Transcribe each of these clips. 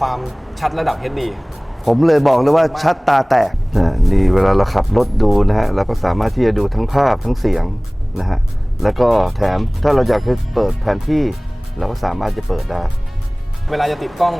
ความชัดระดับ HD ผมเลยบอกเลยว่าชัดตาแตกนะนี่เวลาเราขับรถดูนะฮะเราก็สามารถที่จะดูทั้งภาพทั้งเสียงนะฮะแล้วก็แถมถ้าเราอยากจะเปิดแผนที่เราก็สามารถจะเปิดได้ เวลาจะติดกล้อง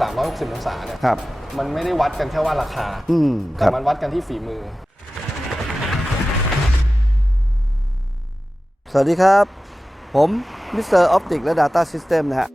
360 องศาเนี่ยครับ มันไม่ได้วัดกันแค่ว่าราคา อืมคแต่รับมันวัดกันที่ฝีมือ สวัสดีครับ ผมมิสเตอร์ออปติกและ Data System นะฮะ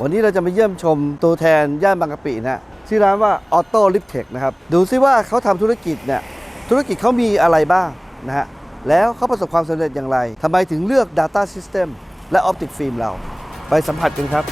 วันนี้เราจะมาเยี่ยมชมตัวแทนย่านบางกะปินะฮะชื่อร้านว่าออโต้ลิฟเทคนะครับ ดูซิว่าเขาทำธุรกิจเนี่ยธุรกิจเขามีอะไรบ้างนะฮะแล้วเขาประสบความสำเร็จอย่างไรทำไมถึงเลือก Data System และ Optic Film เรา ไปสัมผัสกันครับ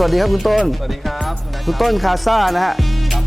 สวัสดีครับคุณต้น สวัสดีครับณนัทคุณต้นคาซ่านะฮะครับ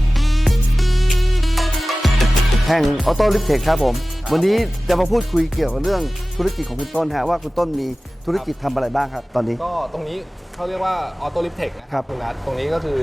แห่งออโต้ลิฟเทคครับผม วันนี้จะมาพูดคุยเกี่ยวกับเรื่องธุรกิจของคุณต้นฮะว่าคุณต้นมีธุรกิจทำอะไรบ้างครับ ตอนนี้ก็ตรงนี้เขาเรียกว่าออโต้ลิฟเทคนะครับคุณนัทตรงนี้ก็คือ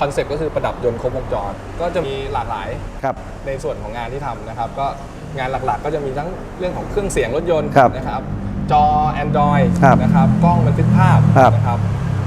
คอนเซ็ปต์ก็คือประดับยนต์ครบวงจร ก็จะมีหลากหลายครับในส่วนของงานที่ทำนะครับ ก็งานหลักๆ ก็จะมีทั้งเรื่องของเครื่องเสียงรถยนต์ครับนะครับจอ Android ครับนะครับกล้องบันทึกภาพครับนะครับ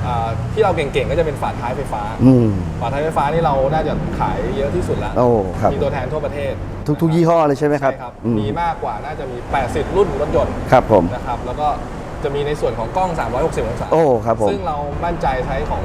อ่าที่เราเก่งๆก็จะเป็นฝาท้ายไฟฟ้า อืม ฝาท้ายไฟฟ้านี่เราน่าจะขายเยอะที่สุดแล้ว โอ้ครับ มีตัวแทนทั่วประเทศทุกทุกยี่ห้อเลยใช่ไหมครับใช่ครับ อืมีมากกว่าน่าจะมี 80 รุ่นรถยนต์ครับผม นะครับ แล้วก็จะมีในส่วนของกล้อง 360 องศาโอ้ครับผม ซึ่งเรามั่นใจใช้ของ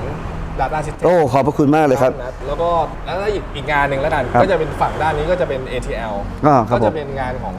Data System โอ้ขอบพระคุณมากเลยครับ นะแล้วก็แล้วก็อีกอีกงานหนึ่งแล้วกันครับก็จะเป็นฝั่งด้านนี้ก็จะเป็น ATL อ่าครับก็ผจะมเป็นงานของ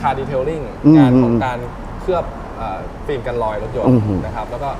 Car Detailing อืมงานของอืมการเคลือบเอ่อฟิล์มกันรอยรถยนอืต์มนะครับ แล้วก็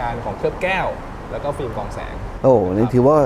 งานของเคลือบแก้ว แล้วก็ฟิล์มกรองแสง โอ้นี่ถือว่า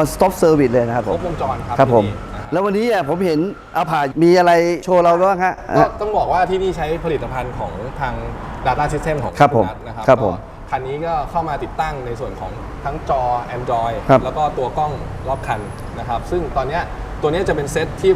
one stop service เลยนะครับคผรมบวงจรครับครับผม ที่นี่นะฮะแล้ววันนี้อะผมเห็นอาผามีอะไรโชว์เราบ้างฮะ ก็อะต้องบอกว่าที่นี่ใช้ผลิตภัณฑ์ของทาง Data System ของครับผมณนัทนะครับครับผมก็คันนี้ก็เข้ามาติดตั้งในส่วนของทั้งจอ Android ครับ แล้วก็ตัวกล้องรอบคันนะครับ ซึ่งตอนเนี้ยตัวเนี้ยจะเป็นเซตที่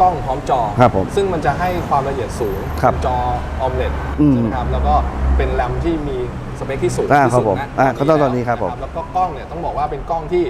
กล้องพร้อมจอ ครับผมซึ่งมันจะให้ความละเอียดสูงครับจอออมเล็ตอืมใช่ไหมครับ แล้วก็ เป็นแรมที่มีสเปคที่สูงอ่าที่สุดครับผมนะอ่าก็ต้องตอนนี้ครับผมะแล้วก็กล้องเนี่ยต้องบอกว่าเป็นกล้องที่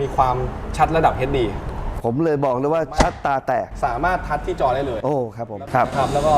มีความชัดระดับ HD ผมเลยบอกเลยว่าชัดตาแตก สามารถทัชที่จอได้เลยโอ้ครับผมครับ ครับ แล้วก็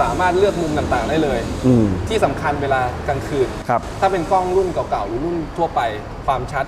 สามารถเลือกมุมต่างๆได้เลย อืมที่สำคัญเวลากลางคืน ครับ ถ้าเป็นกล้องรุ่นเก่าๆหรือรุ่นทั่วไป ความชัด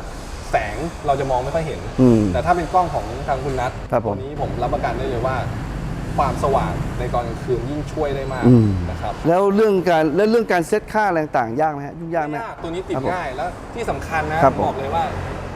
แสงเราจะมองไม่ค่อยเห็น อืมแต่ถ้าเป็นกล้องของทางคุณนัทครับผม ตัวนี้ผมรับประกันได้เลยว่า ความสว่างในตอนกลางคืนยิ่งช่วยได้มากอืม นะครับแล้วเรื่องการแล้วเรื่องการเซตค่าอะไรต่างๆยากไหมฮะยุ่งยากไหมไม่ยากตัวนี้ติดครับผมง่ายแล้วที่สำคัญนะครับผมบอกเลยว่า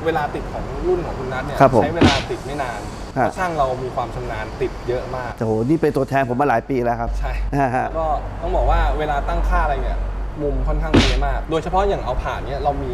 เวลาติดของรุ่นของคุณนัทเนี่ยครับผมใช้เวลาติดไม่นานเพฮะ ราะช่างเรามีความชำนาญติดเยอะมาก โอ้โหนี่เป็นตัวแทนผมมาหลายปีแล้วครับ ใช่ฮะฮะ แล้วก็ต้องบอกว่าเวลาตั้งค่าอะไรเนี่ยมุมค่อนข้างเยอะมาก โดยเฉพาะอย่างเอาผ่านเนี่ยเรามี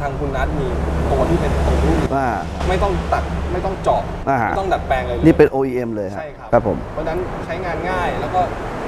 ทางคุณนัทมีตัวที่เป็นตัวรุ่นว่า ไม่ต้องตัดไม่ต้องเจาะอ่าไม่ต้องดัดแปลงอะไรเลย นี่เป็น OEM เลยครับใช่ครับ ครับผม เพราะฉะนั้นใช้งานง่ายแล้วก็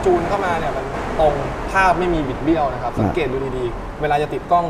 จูนเข้ามาเนี่ยมันตรงภาพไม่มีบิดเบี้ยวนะครับ สังเกตดูดีๆ เวลาจะติดกล้อง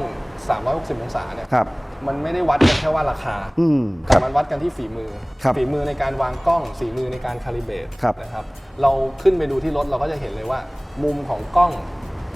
360 องศาเนี่ยครับ มันไม่ได้วัดกันแค่ว่าราคา อืมคแต่รับ มันวัดกันที่ฝีมือ ครับฝีมือในการวางกล้องฝีมือในการคาลิเบตครับนะครับ เราขึ้นไปดูที่รถเราก็จะเห็นเลยว่า มุมของกล้อง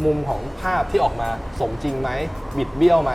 มุมของภาพที่ออกมาสมจริงไหมบิดเบี้ยวไหม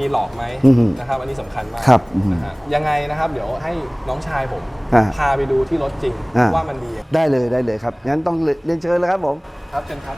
มีหลอกไหมอือหือนะครับ อันนี้สำคัญมากครับอือหือนะฮะยังไงนะครับ เดี๋ยวให้น้องชายผมอ่าพาไปดูที่รถจริงอ่า ว่ามันดีได้เลยได้เลยครับ งั้นต้องเรียนเชิญเลยครับผม ครับเชิญครับ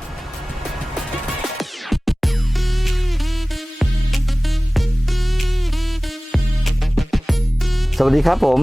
สวัสดีครับผม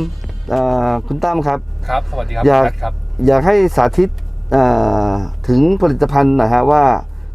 เอ่อคุณตั้มครับ ครับ สวัสดีครับอยากแพทครับ อยากให้สาธิตเอ่อถึงผลิตภัณฑ์หน่อยฮะว่า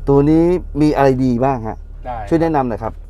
ตัวนี้มีอะไรดีบ้างฮะ ได้ช่วยแนะนำหน่อยครับได้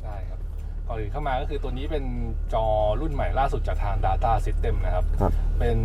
ครับ ก่อนอื่นเข้ามาก็คือตัวนี้เป็นจอรุ่นใหม่ล่าสุดจากทาง Data System นะครับ ครับ เป็น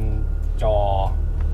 จอ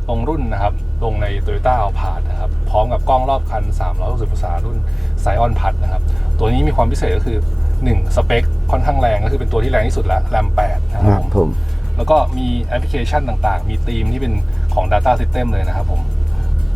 ตรงรุ่นนะครับลงใน Toyota a l p a r d นะครับ พร้อมกับกล้องรอบคัน 360องศารุ่น s i o n p a d นะครับ ตัวนี้มีความพิเศษก็คือ 1 สเปคค่อนข้างแรงก็คือเป็นตัวที่แรงที่สุดแล้วแรม8นะคครัรับบผมผม แล้วก็มีแอปพลิเคชันต่างๆ มีธีมที่เป็นของ Data System เลยนะครับผม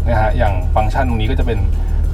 นะฮะอย่างฟังก์ชันตรงนี้ก็จะเป็น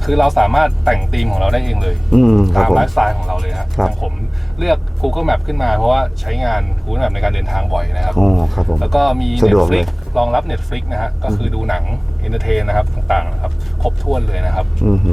คือเราสามารถแต่งธีมของเราได้เองเลย อืมครับตามผม ไลฟ์สไตล์ของเราเลยครับครับ อย่างผมเลือก Google Map ขึ้นมาเพราะว่าใช้งาน Google Map ในการเดินทางบ่อยนะครับ อ๋อครับผม แล้วก็มี สะดวกเลย Netflix รองรับ Netflix นะฮะก็คือดูหนัง e n t e r t a i n นะครับต่างๆนะครับครบถ้วนเลยนะครับ อืมฮึ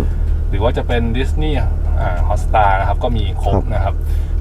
หรือว่าจะเป็น Disney อ่า Hotstar นะครับ ก็มีครบนะครับ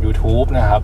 YouTube นะครับ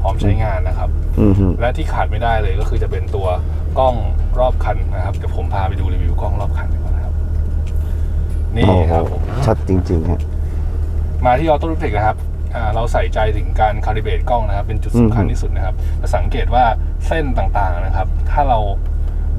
พร้อมใช้งานนะครับ อืมฮึและที่ขาดไม่ได้เลยก็คือจะเป็นตัวกล้องรอบคันนะครับเดี๋ยวผมพาไปดูรีวิวกล้องรอบคันดีกว่า นะครับนี่โอ้โหครับผมชัดจริงๆฮะ มาที่ออโต้ e ฟ l กนะครับอ่าเราใส่ใจถึงการคาลิเบรตกล้องนะครับ เป็นจุดสำคัญอืม ที่สุดนะครับจะสังเกตว่าเส้นต่างๆนะครับ ถ้าเรา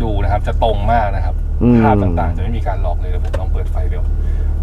ดูนะครับจะตรงมากนะครับ อืม ภาพต่างๆ จะไม่มีการหลอกเลยเดี๋ยวผมลองเปิดไฟเดี๋ยว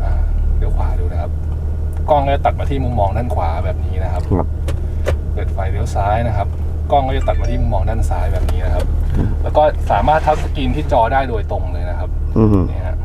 อ่าเดี๋ยวขวาดูนะครับ กล้องก็จะตัดมาที่มุมมองด้านขวาแบบนี้นะครับ ครับ เปิดไฟเลี้ยวซ้ายนะครับ กล้องก็จะตัดมาที่มุมมองด้านซ้ายแบบนี้นะครับ แล้วก็สามารถทัชสกรีนที่จอได้โดยตรงเลยนะครับ อืมฮึนี่ฮะ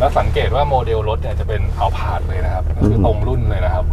แล้วสังเกตว่าโมเดลรถเนี่ยจะเป็นเอาผาดเลยนะครับก็คือตรงรุ่นเลยนะครับ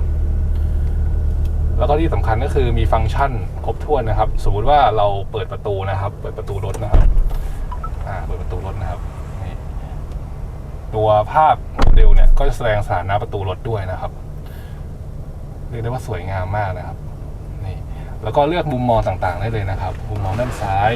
แล้วก็ที่สำคัญก็คือมีฟังก์ชันครบถ้วนนะครับ สมมติว่าเราเปิดประตูนะครับ เปิดประตูรถนะครับอ่าเปิดประตูรถนะครับตัวภาพโมเดลเนี่ยก็จะแสดงสถานะประตูรถด้วยนะครับเรียกได้ว่าสวยงามมากนะครับนี่แล้วก็เลือกมุมมองต่างๆได้เลยนะครับ มุมมองด้านซ้าย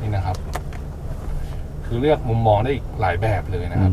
นี่นะครับ คือเลือกมุมมองได้อีกหลายแบบเลยนะครับ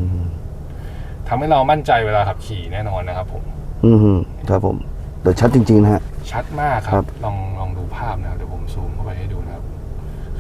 ทำให้เรามั่นใจเวลาขับขี่แน่นอนนะครับผม อืมฮึครับผมแต่ชัดจริงๆนะฮะ ชัดมากคครัรับ บ ลองลองดูภาพนะครับ เดี๋ยวผมซูมเข้าไปให้ดูนะครับ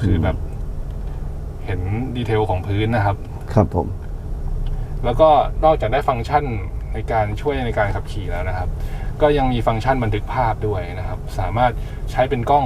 คือแบบ เห็นดีเทลของพื้นนะครับ ครับผม แล้วก็นอกจากได้ฟังก์ชันในการช่วยในการขับขี่แล้วนะครับ ก็ยังมีฟังก์ชันบันทึกภาพด้วยนะครับ สามารถใช้เป็นกล้อง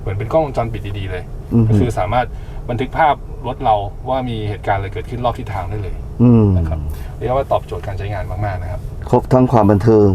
เหมือนเป็นกล้องวงจรปิดดีๆเลย อืมก็คือสามารถบันทึกภาพรถเราว่ามีเหตุการณ์อะไรเกิดขึ้นรอบทิศทางได้เลย อืมนะครับเรียกว่าตอบโจทย์การใช้งานมากๆนะครับ ครบทั้งความบันเทิง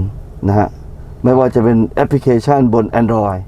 นะฮะไม่ว่าจะเป็นแอปพลิเคชันบน Android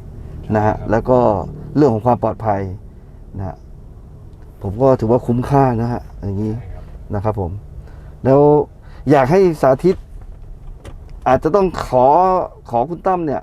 นะฮะครับแล้วก็เรื่องของความปลอดภัยนะฮะผมก็ถือว่าคุ้มค่านะฮะอย่างนี้ใช่ครับนะครับผม แล้วอยากให้สาธิต อาจจะต้องขอขอคุณตั้มเนี่ย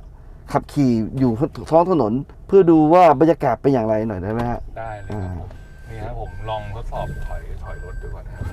ขับขี่อยู่ท้องถนน เพื่อดูว่าบรรยากาศเป็นอย่างไรหน่อยได้ไหมฮะได้เลยครับผมนี่ครับผมลองทดสอบถอยถอยรถดูก่อนนะครับ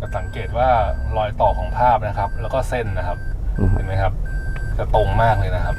จะสังเกตว่ารอยต่อของภาพนะครับ แล้วก็เส้นนะครับ อือฮึเห็นไหมครับ จะตรงมากเลยนะครับ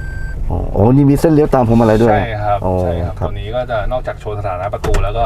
อ๋อโอ้นี่มีเส้นเลี้ยวตามผมอะไรด้วย ใช่ครับอ๋อใช่ครับครับ ตัวนี้ก็จะนอกจากโชว์สถานะประตูแล้วก็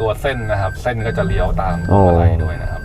ตัวเส้นนะครับ เส้นก็จะเลี้ยวตามอ๋อออะไรด้วยนะครับ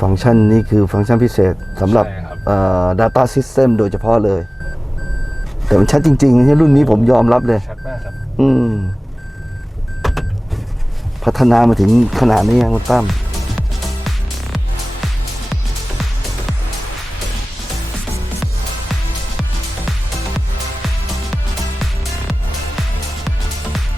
ฟังก์ชันนี้คือฟังก์ชันพิเศษสำหรับใช่ครับ เอ่อ data system โดยเฉพาะเลย แต่มันชัดจริงๆนะรุ่นนี้ผมยอมรับเลย ชัดมากครับ อืม พัฒนามาถึงขนาดนี้ยังคุณตั้ม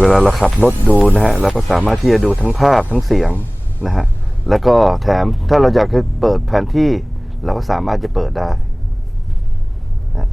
เวลาเราขับรถดูนะฮะเราก็สามารถที่จะดูทั้งภาพทั้งเสียงนะฮะแล้วก็แถมถ้าเราอยากจะเปิดแผนที่ เราก็สามารถจะเปิดได้นะ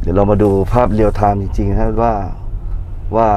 เดี๋ยวเรามาดูภาพเรียลไทม์จริงๆนะฮะว่าว่า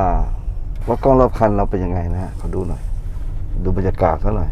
ว่ากล้องรอบคันเราเป็นยังไงนะฮะขอดูหน่อย ดูบรรยากาศซะหน่อย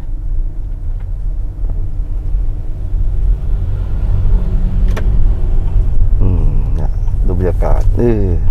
อืมเนี่ยดูบรรยากาศนี่แต่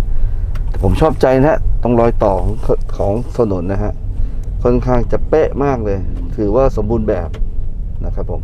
ผมชอบใจนะฮะตรงรอยต่อของของถนนนะฮะค่อนข้างจะเป๊ะมากเลย ถือว่าสมบูรณ์แบบนะครับผม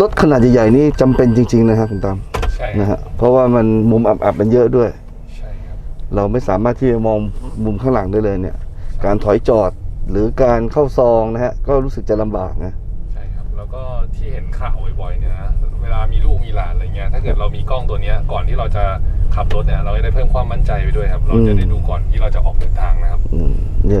รถขนาดใหญ่ๆนี่จำเป็นจริง ๆ นะครับคุณตามใช่นะฮะเพราะว่ามันมุมอับๆมันเยอะด้วย ใช่ครับ เราไม่สามารถที่จะมองมุมข้างหลังได้เลยเนี่ย การถอยจอดหรือการเข้าซองนะฮะก็รู้สึกจะลำบากนะ ใช่ครับ แล้วก็ที่เห็นข่าวบ่อยๆเนี่ยนะเวลามีลูกมีหลานอะไรเงี้ย ถ้าเกิดเรามีกล้องตัวเนี้ยก่อนที่เราจะ ขับรถเนี่ยเราจะได้เพิ่มความมั่นใจไปด้วยครับ เราจะได้ดูก่อนที่เราจะออกเดินทางนะครับอืมเนี่ย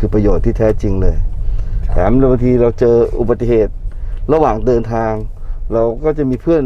คือประโยชน์ที่แท้จริงเลย แถมบางทีเราเจออุบัติเหตุระหว่างเดินทาง เราก็จะมีเพื่อน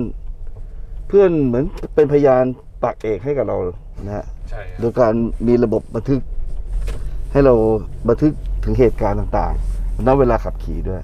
เพื่อนเหมือนเป็นพยานปากเอกให้กับเรานะฮะใช่คโดรับยการมีระบบบันทึก ให้เราบันทึกถึงเหตุการณ์ต่างๆณเวลาขับขี่ด้วย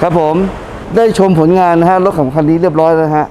ครับผม ได้ชมผลงานนะฮะรถของคันนี้เรียบร้อยแล้วฮะ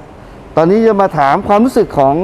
ตอนนี้จะมาถามความรู้สึกของ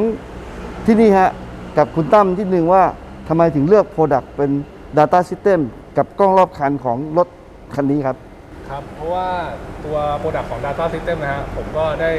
ที่นี่ฮะกับคุณตั้มที่หนึ่งว่าทำไมถึงเลือก Product เป็น Data System กับกล้องรอบคันของรถคันนี้ครับ ครับ เพราะว่าตัวโปรดักต์ของ Data System นะฮะผมก็ได้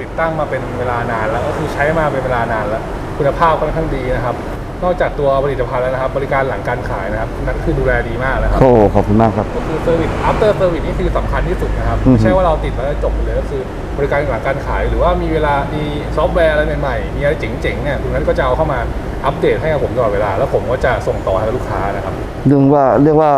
ติดตั้งมาเป็นเวลานานแล้วก็คือใช้มาเป็นเวลานานแล้ว คุณภาพค่อนข้างดีนะครับ นอกจากตัวผลิตภัณฑ์แล้วนะครับ บริการหลังการขายนะครับ นั่นคือดูแลดีมากนะครับ โอ้ขอบคุณมากครับ ก็คือเซอร์วิส after service นี่คือสำคัญที่สุดนะครับ อือฮึ ไม่ใช่ว่าเราติดแล้วจะจบไปเลยก็คือบริการหลังการขาย หรือว่ามีเวลามีซอฟต์แวร์อะไรใหม่ๆ มีอะไรเจ๋งๆเนี่ยคุณนั้นก็จะเอาเข้ามาอัปเดตให้กับผมตลอดเวลา แล้วผมก็จะส่งต่อให้กับลูกค้านะครับ เรื่องว่าเรียกว่า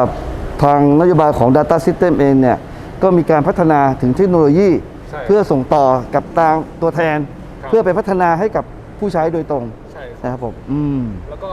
ทางนโยบายของ Data System เองเนี่ยก็มีการพัฒนาถึงเทคโนโลยี ใช่เพื่อส่งต่อกับทางตัวแทน ครับ เพื่อไปพัฒนาให้กับผู้ใช้โดยตรงใช่ครับ นะครับผม อืม แล้วก็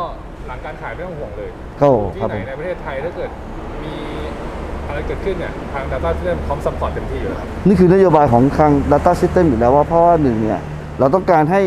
หลังการขายไม่ต้องห่วงเลยก็ที่ครับไหนผมในประเทศไทยถ้าเกิดมีอะไรเกิดขึ้นเนี่ยทาง Data System พร้อมซัพพอร์ตเต็มที่อยู่แล้วครับ นี่คือนโยบายของทาง Data System อยู่แล้วว่าเพราะว่าหนึ่งเนี่ยเราต้องการให้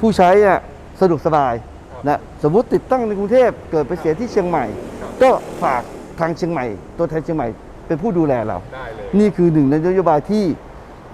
ผู้ใช้อะสะดวกสบายครับนะสมมุติติดตั้งในกรุงเทพเกิดไปเสียที่เชียงใหม่ ครับ ก็ฝากทางเชียงใหม่ ตัวแทนเชียงใหม่เป็นผู้ดูแลเรา ได้เลย นี่คือหนึ่งในนโยบายที่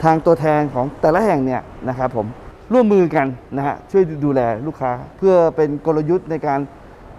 ทางตัวแทนของแต่ละแห่งเนี่ยนะครับผม ร่วมมือกันนะฮะช่วยดูแลลูกค้า เพื่อเป็นกลยุทธ์ในการ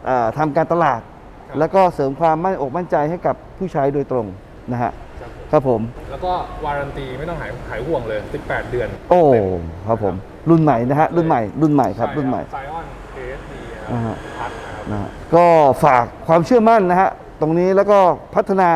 เอ่อทำการตลาดครับแล้วก็เสริมความมั่นอกมั่นใจให้กับผู้ใช้โดยตรงนะฮะครับผมครับผมแล้วก็วารันตีไม่ต้องหายหายห่วงเลย 18 เดือน โอ้เต็มครับผม รุ่นใหม่นะฮะรุ่นใหม่รุ่นใหม่ครับรุ่นใหม่ไซออน ASD อ่าครัฮะบพัดนะครับนะฮะก็ฝากความเชื่อมั่นนะฮะตรงนี้แล้วก็พัฒนา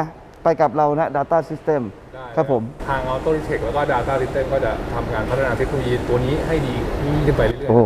ไปกับเรานะ Data System ได้ครับผม ทาง Auto Detect แล้วก็ Data System ก็จะทำการพัฒนาเทคโนโลยีตัวนี้ให้ดียิ่งขึ้นไปเรื่อยโอ้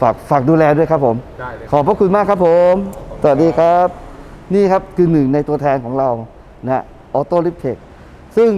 ฝากฝากดูแลด้วยครับผม ๆ ได้เลยขอบพระคุณมากครับผม สวัสดีครับ นี่ครับคือหนึ่งในตัวแทนของเรานะออโต้ลิฟเทคซึ่ง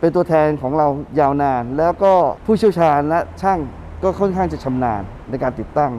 เป็นตัวแทนของเรายาวนาน แล้วก็ผู้เชี่ยวชาญและช่างก็ค่อนข้างจะชำนาญในการติดตั้ง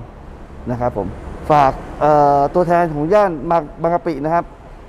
นะครับผม ฝากเอ่อตัวแทนของย่านบางบางกะปินะครับ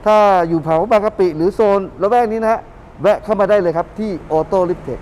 ถ้าอยู่แถวบางกะปิหรือโซนละแวกนี้นะฮะ แวะเข้ามาได้เลยครับที่ออโต้ลิฟเทค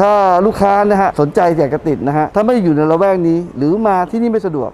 ถ้าลูกค้านะฮะสนใจอยากจะติดนะฮะถ้าไม่อยู่ในละแวกนี้ หรือมาที่นี่ไม่สะดวก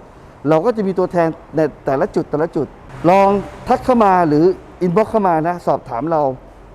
เราก็จะมีตัวแทนในแต่ละจุดแต่ละจุด ลองทักเข้ามาหรืออินบ็อกเข้ามานะสอบถามเรา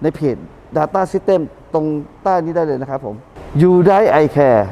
ในเพจ Data System ตรงใต้นี้ได้เลยนะครับผมอยู่ได้ไอแคร์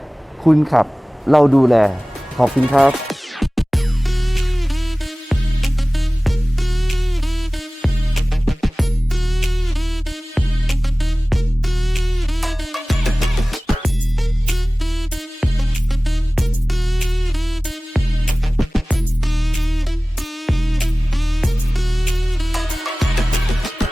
คุณขับเราดูแล ขอบคุณครับ